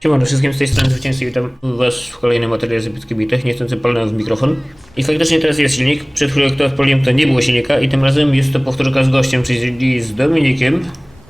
Siemano wszystkim z tej strony Zwycięzcy witam was w kolejnym materiale z Bitech, niechcący palnąłem w mikrofon. I faktycznie teraz jest silnik, przed chwilą jak to odpaliłem to nie było silnika i tym razem jest to powtórka z gościem, czyli z Dominikiem.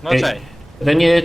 No cześć. Pytanie,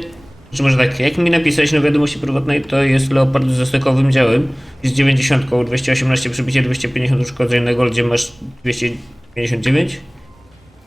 czy może tak, jak mi napisać na wiadomości prywatnej, to jest Leopard ze stokowym działem z 90, 218 przybicie, 250 uszkodzeń na goldzie masz 259?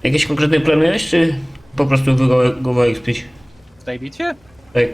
Jakieś konkretne planujesz, czy po prostu wygoła expić? W tej bitwie? Tak.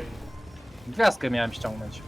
Gwiazdkę miałem ściągnąć.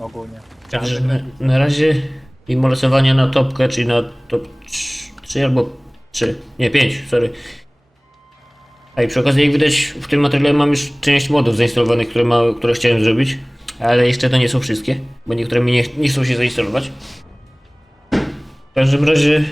Ogólnie. Także na, na razie mimo na topkę, czyli na top 3 albo 3, nie 5, sorry. A i przy okazji jak widać w tym materiale mam już część modów zainstalowanych, które, ma, które chciałem zrobić, ale jeszcze to nie są wszystkie, bo niektóre mi nie, nie chcą się zainstalować. W każdym razie,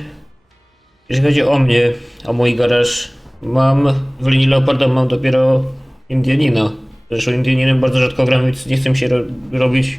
jeżeli chodzi o mnie, o mój garaż, mam w linii Leoparda mam dopiero Indianina. Zresztą Indianinem bardzo rzadko gram, więc nie chcę się ro robić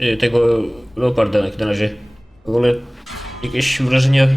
y, tego Leoparda jak na razie. W ogóle jakieś wrażenia,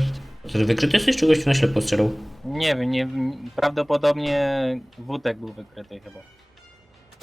że wykryty jesteś czegoś na ślepo strzelał? Nie wiem, nie, prawdopodobnie wódek był wykryty chyba.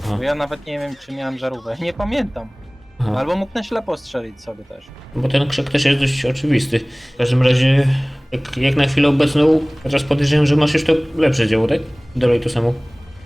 Aha. Bo ja nawet nie wiem, czy miałem żarówkę. Nie pamiętam. Aha. Albo mógł na ślepo strzelić sobie też. Bo ten krzyk też jest dość oczywisty. W każdym razie, jak, jak na chwilę obecną, teraz podejrzewam, że masz jeszcze lepsze dzieło, tak? Dalej to samo.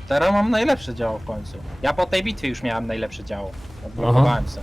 Teraz mam najlepsze działo w końcu. Ja po tej bitwie już miałem najlepsze działo. Odblokowałem se.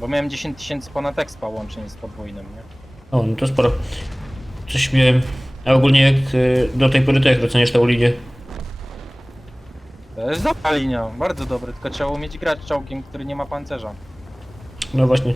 Bo miałem 10 tysięcy ponad expa łącznie z podwójnym, nie? O, no to sporo. Coś miałem... A ogólnie jak y, do tej pory to jak oceniasz tą linię? To jest dobra linia, bardzo dobry, tylko trzeba umieć grać czołgiem, który nie ma pancerza. No właśnie.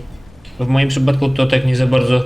W moim przypadku to tak nie za bardzo.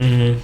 Mhm.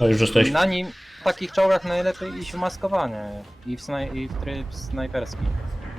O, już zostałeś. Na nim, w takich czołgach najlepiej iść w maskowanie i w, snaj- i w tryb snajperski.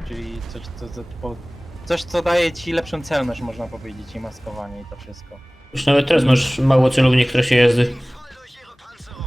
Czyli coś co, co, po, coś, co daje ci lepszą celność, można powiedzieć, i maskowanie i to wszystko. Już nawet teraz masz mało celownik w trakcie jazdy.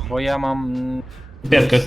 Bo ja mam Piarkę.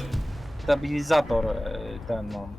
stabilizator e, ten mam.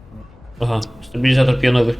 Aha, stabilizator pionowy.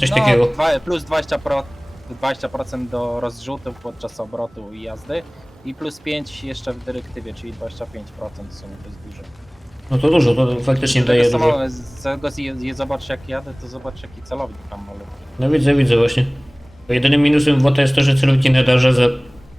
Coś no, takiego. dwa- plus 20%, pro, 20% do rozrzutów podczas obrotu i jazdy. I plus 5 jeszcze w dyrektywie, czyli 25% w sumie to jest dużo. No to dużo, to faktycznie daje Tego dużo. samo, z tego je, je zobacz jak jadę, to zobacz jaki celownik tam malutki. No widzę, widzę właśnie. Bo jedynym minusem WOTA jest to, że celownik nie nadarza za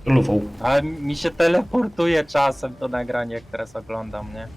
lufą. Ale mi się teleportuje czasem to nagranie, jak teraz oglądam, nie?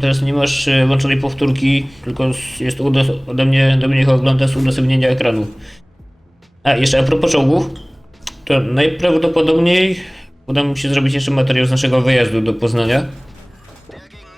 Teraz nie masz e, włączonej powtórki, tylko jest udos- ode mnie, do mnie ogląda z udostępnienia ekranu. A, jeszcze a propos czołgów, to najprawdopodobniej uda mi się zrobić jeszcze materiał z naszego wyjazdu do Poznania.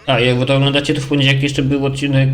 A, jak wy to oglądacie, to w poniedziałek jeszcze był odcinek,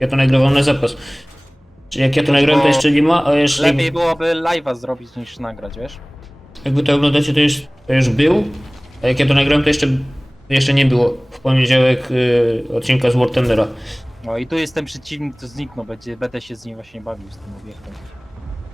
ja to nagrywam na zapas. Czyli jak ja to nagrałem, to jeszcze nie ma, a jeszcze Lepiej byłoby live'a zrobić niż nagrać, wiesz? jakby to oglądacie, to już, to już był, a jak ja to nagrałem, to jeszcze, jeszcze nie było. W poniedziałek y, odcinka z War Thundera. No i tu jest ten przeciwnik, to zniknął, będzie, będę się z nim właśnie bawił, z tym obiektem.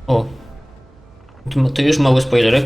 O. To, już mały spoilerek.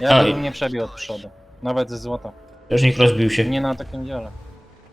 Ja A, bym i- nie przebił od przodu. Nawet ze złota. Strażnik rozbił się. Nie na takim dziele.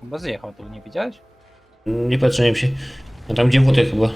Bo zjechał tu, nie widziałeś? Nie patrzyłem się. No tam gdzie Wódek chyba.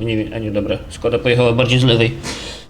Nie wiem, a nie dobra. Skoda pojechała bardziej z lewej.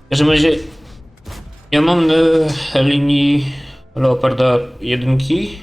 W każdym razie ja mam na linii Leoparda jedynki.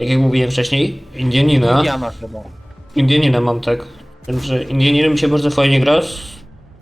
Jak jak mówiłem wcześniej, Indianina. Jana chyba. Indianina mam tak. Wiem, że Indianinem się bardzo fajnie gra z-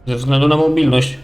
ze względu na mobilność.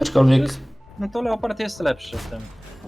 Aczkolwiek No to Leopard jest lepszy w tym.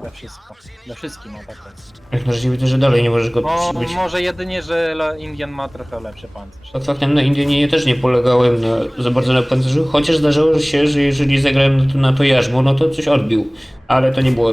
We wszystko. We wszystkim ma tak jest. jak widzę, że dalej nie możesz go No, przybyć. może jedynie, że Le- Indian ma trochę lepszy pancerz. Tak faktem na Indianie też nie polegałem na, za bardzo na pancerzu, chociaż zdarzało się, że jeżeli zagrałem na to, na to jarzmo, no to coś odbił. Ale to nie było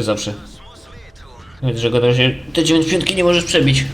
zawsze. Więc, że go na razie te 95 nie możesz przebić.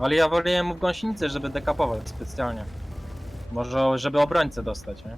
Ale ja woliłem mu w gąsienicę, żeby dekapować specjalnie. Może, żeby obrońcę dostać, nie?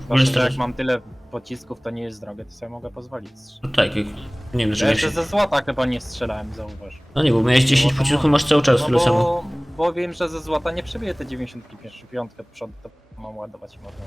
Zwłaszcza, że jak mam tyle pocisków, to nie jest drogie, to sobie mogę pozwolić. No tak, jak, nie wiem Ja dlaczego jeszcze ze złota chyba nie strzelałem, zauważ. No nie, bo miałeś 10 Bo- pocisków, masz cały czas No bo, bo wiem, że ze złota nie przebiję te 95 przod, to mam ładować i można.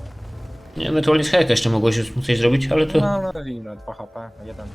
Nie, ewentualnie z hajka jeszcze mogłeś coś zrobić, ale to... No, no ile? 2 HP, 1.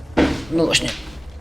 No właśnie.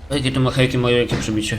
Jakie to ma hejki, mają jakie przebicie?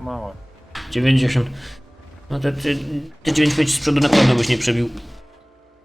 Małe. 90. No to ty, ty 95 z przodu na pewno byś nie przebił.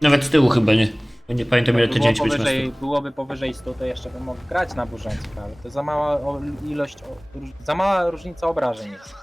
Nawet z tyłu chyba nie. Nie pamiętam ile ty Było 95 ma z powyżej, byłoby powyżej 100, to jeszcze bym mógł grać na burząckę, ale to za mała o- ilość, o, róż- za mała różnica obrażeń jest.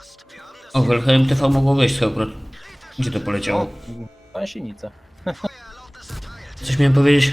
O, Wilhelm TV mogło wejść chyba akurat. Gdzie to poleciało? Gąsienica. Coś miałem powiedzieć?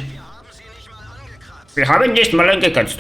Jechałem gdzieś maleńkie kact.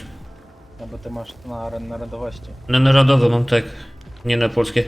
No bo ty masz to na narodowości. Na narodowe mam tak, nie na polskie.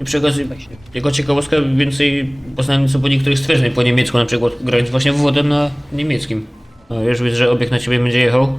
I Tak się... jako ciekawostka, więcej poznałem co po niektórych stwierdzeń po niemiecku, na przykład grając właśnie w wodę na niemieckim. No, już widzę, że obiekt na ciebie będzie jechał.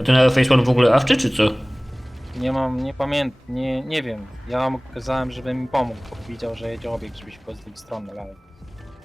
A ty na Face One w ogóle awczy, czy co? Nie mam, nie pamiętam, nie, nie wiem. Ja mu kazałem, żeby mi pomógł, bo widział, że jedzie obiekt, żebyś po z strony, ale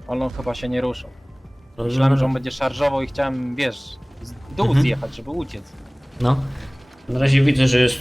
on, on chyba się nie ruszał. No, Myślałem, że on będzie szarżował i chciałem, wiesz, z dół Mhm. zjechać, żeby uciec. No. Na razie widzę, że jest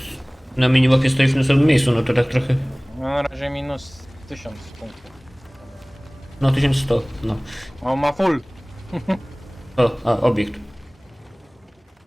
na minimapie stoi w tym samym miejscu, no to tak trochę... No, na razie minus 1000 punktów. No 1100, no. On ma full. O, a, obiekt.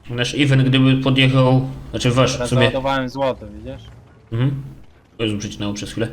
Nasz event, gdyby podjechał... Znaczy wasz, w sumie... załadowałem złoto, widzisz? Mhm. Jezu, przycinał przez chwilę.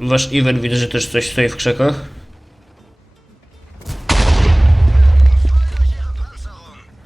Wasz event widzę, że też coś stoi w krzakach.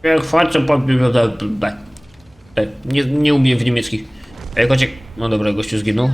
Jak facet podbiegł Nie, nie umiem w niemiecki. A jak ociek... No dobra, gościu zginął.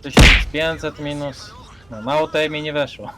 1500 minus. No, mało to mi nie weszło.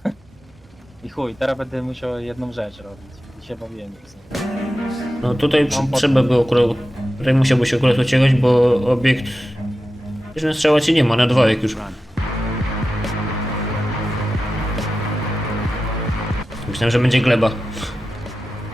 I chuj, teraz będę musiał jedną rzecz robić. I się bawiłem. No tutaj przy, Mam pod- trzeba było akurat... Tutaj musiałbyś akurat uciekać, bo obiekt... Już na strzała ci nie ma, na dwa jak już. Myślałem, że będzie gleba.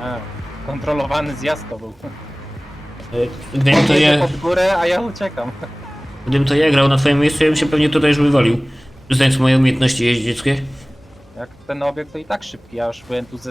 A, kontrolowany zjazd to był. E, Gdybym to ja, pod górę, a ja uciekam. Gdybym to ja grał na twoim miejscu, ja bym się pewnie tutaj już wywalił. Znając moje umiejętności jeździeckie. Jak ten obiekt to i tak szybki, ja już byłem tu ze,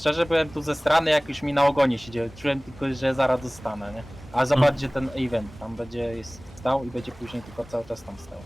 szczerze byłem tu ze strony, jak już mi na ogonie siedział. Czułem tylko, że zaraz dostanę, nie? A zobaczcie ten event, tam będzie stał i będzie później tylko cały czas tam stał.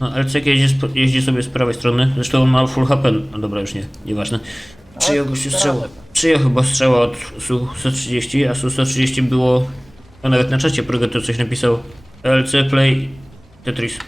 No, LCK jeździ, sp- jeździ sobie z prawej strony. Zresztą on ma full HP. No dobra, już nie, nieważne. Przyjął gościu strzała. Przyjął chyba strzała od SU-130, a SU-130 było... A nawet na czacie Progeto coś napisał. LC Play Tetris.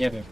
Nie wiem.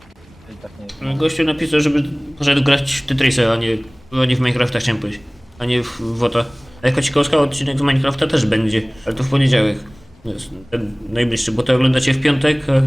I tak nie wiem. Gościu napisał, żeby poszedł grać w Tetrisa, a nie, a nie w Minecrafta chciałem powiedzieć. A nie w WOTA. A jako ciekawostka odcinek z Minecrafta też będzie, ale to w poniedziałek. To jest ten najbliższy, bo to oglądacie w piątek, a,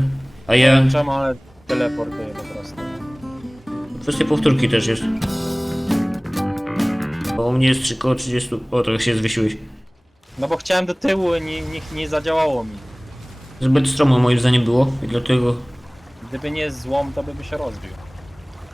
a ja... czemu, ale teleportuję po prostu. Kwestia powtórki też jest. Bo u mnie jest 3 koło 30. O, trochę się zwysiłeś. No bo chciałem do tyłu nie, nie, nie zadziałało mi. Zbyt stromo moim zdaniem było i dlatego... Gdyby nie złom, to by, by się rozbił.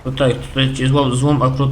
No tak, tutaj jest złom, złom akurat...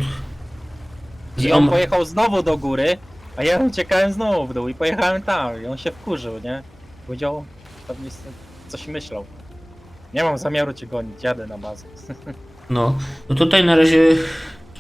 I on pojechał znowu do góry, a ja uciekałem znowu w dół i pojechałem tam i on się wkurzył, nie? Powiedział, pewnie coś myślał. Nie mam zamiaru cię gonić, jadę na bazę. No, no tutaj na razie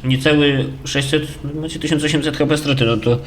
niecałe 600, no macie 1800 HP straty, no to...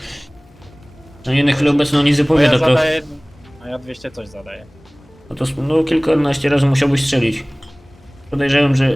No nie na chwilę obecną nic Bo ja zapowiada, to... zadaję, a ja 200 coś zadaję. No to no, kilkanaście razy musiałbyś strzelić. Podejrzewam, że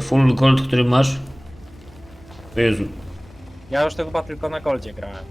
full gold, który masz... O Jezu. Ja już to chyba tylko na goldzie grałem.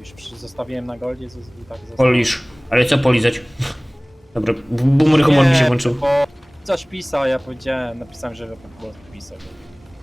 Już przy, zostawiłem na goldzie i tak zostawiłem. Polisz. Ale co polizać? Dobra, boomer humor mi się włączył. bo coś pisał, ja powiedziałem, napisałem, że prostu pisał.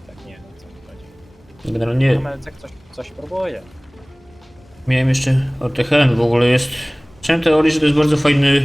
Tak nie wiem, o co mi chodzi. Generalnie No, ale jak coś, coś próbuje. miałem jeszcze OTHN w ogóle jest... Chciałem teorię, że to jest bardzo fajny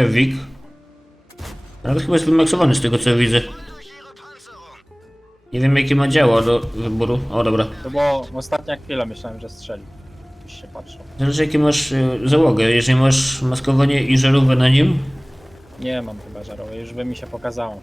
Ewik. Ale chyba jest wymaksowany z tego co widzę. Nie wiem jakie ma działa do wyboru. O dobra. To było ostatnia chwila, myślałem, że strzeli. Już się patrzał. Zależy jakie masz y, załogę. Jeżeli masz maskowanie i żarówkę na nim, Nie mam chyba żarowej, już by mi się pokazało.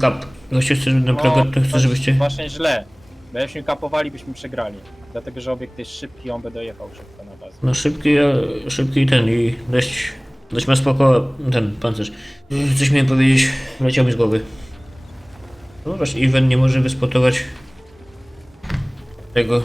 Cap. Gościu chce na progrę, to chcę żebyście... Właśnie źle. Bo jakbyśmy kapowali, byśmy przegrali. Dlatego, że obiekt jest szybki, on by dojechał szybko na bazę. No szybki, a szybki ten i dość, dość ma spoko ten pancerz. Coś miałem powiedzieć, leciał mi z głowy. No właśnie, Even nie może wyspotować tego.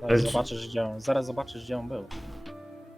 Zaraz Ale- zobaczysz, gdzie on, zaraz zobaczysz, gdzie on był.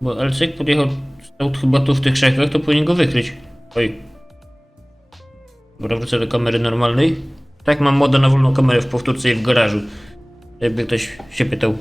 Bo Alcek podjechał, stał chyba tu w tych krzakach, to powinien go wykryć. Oj. Dobra, wrócę do kamery normalnej. Tak, mam modę na wolną kamerę w powtórce i w garażu. Jakby ktoś się pytał.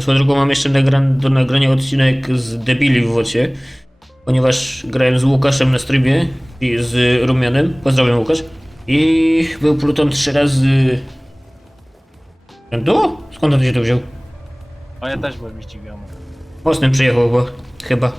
Swoją drugą mam jeszcze nagran do nagrania odcinek z Debili w Wocie. Ponieważ grałem z Łukaszem na streamie i z Rumianem. Pozdrawiam Łukasz. I był Pluton trzy razy... Tu? Skąd on się tu wziął? A ja też byłem zdziwiony. Mocnym przyjechał chyba. chyba.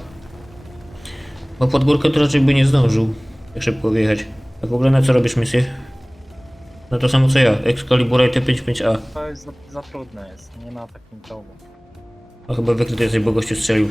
Bo pod górkę to raczej by nie zdążył tak szybko wyjechać. A w ogóle na co robisz misję? No to samo co ja, Excalibur T55A. To jest za, za trudne jest, nie na takim czołgu. A chyba wykryty jesteś, bo gościu strzelił.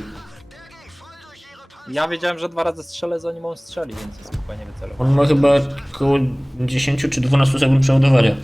Ja wiedziałem, że dwa razy strzelę zanim on strzeli, więc spokojnie wycelował. On ma chyba około 10 czy 12 sekund przeładowania.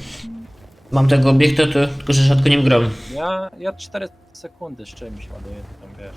Mam tego obiekta, to tylko że rzadko nim gram. Ja, ja 4 sekundy z czymś ładuję, to tam wiesz.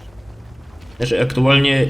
Znaczy aktualnie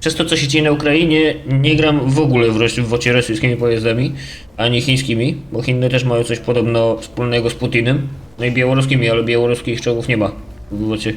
przez to co się dzieje na Ukrainie nie gram w ogóle w, roś- w wocie rosyjskimi pojazdami, ani chińskimi, bo Chiny też mają coś podobno wspólnego z Putinem. No i białoruskimi, ale białoruskich czołgów nie ma w wocie.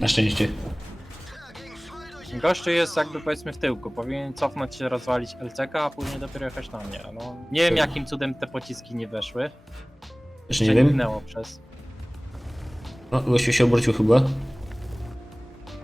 Na szczęście. Gościu jest jakby powiedzmy w tyłku, powinien cofnąć się, rozwalić LCK, a później dopiero jechać na mnie. No, nie wiem jakim cudem te pociski nie weszły. Też nie wiem. Przeniknęło przez. O, gościu się obrócił chyba.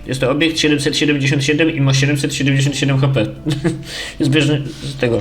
Jest to obiekt 777 i ma 777 HP. Zbieżny z tego.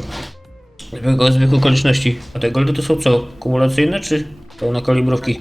Zwykłego zbieg okoliczności. A te goldy to są co? Kumulacyjne czy pełnokalibrówki?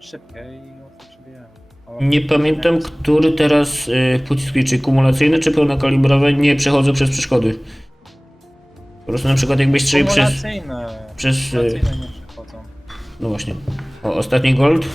Szybkie i. Ale- Nie pamiętam, który teraz y, pociski, czy kumulacyjne, czy pełnokalibrowe, nie przechodzą przez przeszkody. Po prostu na przykład jakbyś strzelił przez... Kumulacyjne. przez y, Kumulacyjne nie przechodzą. no właśnie. O, ostatni gold.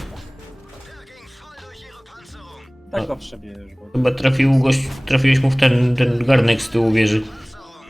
Tak go przebijesz, bo... Chyba trafił gość, trafiłeś mu w ten, ten garnek z tyłu wieży.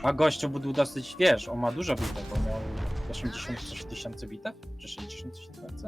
A gościu był dosyć, wiesz, on ma dużo bitew, bo miał 80 coś tysięcy bitew? Czy 60 tysięcy?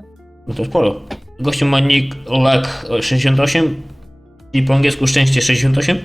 No to sporo. Gościu ma nick Luck 68 i po angielsku szczęście 68,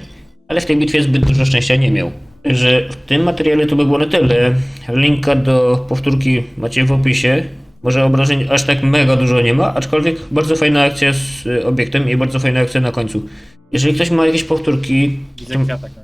ale w tej bitwie zbyt dużo szczęścia nie miał. Że w tym materiale to by było na tyle. Linka do powtórki macie w opisie. Może obrażeń aż tak mega dużo nie ma, aczkolwiek bardzo fajna akcja z y, obiektem i bardzo fajna akcja na końcu. Jeżeli ktoś ma jakieś powtórki, Widzę kwiatek na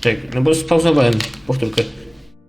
tak, no bo spauzowałem powtórkę.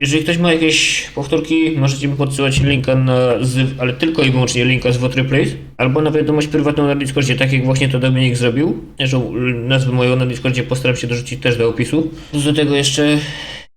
Jeżeli ktoś ma jakieś powtórki, możecie mi podsyłać linka na z, ale tylko i wyłącznie linka z Vote Replays, albo na wiadomość prywatną na Discordzie, tak jak właśnie to Dominik zrobił. Zresztą y, nazwę moją na Discordzie postaram się dorzucić też do opisu. Do tego jeszcze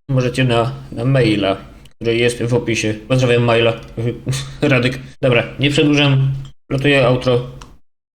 możecie na, na maila, który jest w opisie. Pozdrawiam maila. Radek. Dobra, nie przedłużam. Lotuję outro.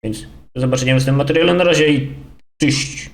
Więc do zobaczenia w tym materiale. Na razie i cześć.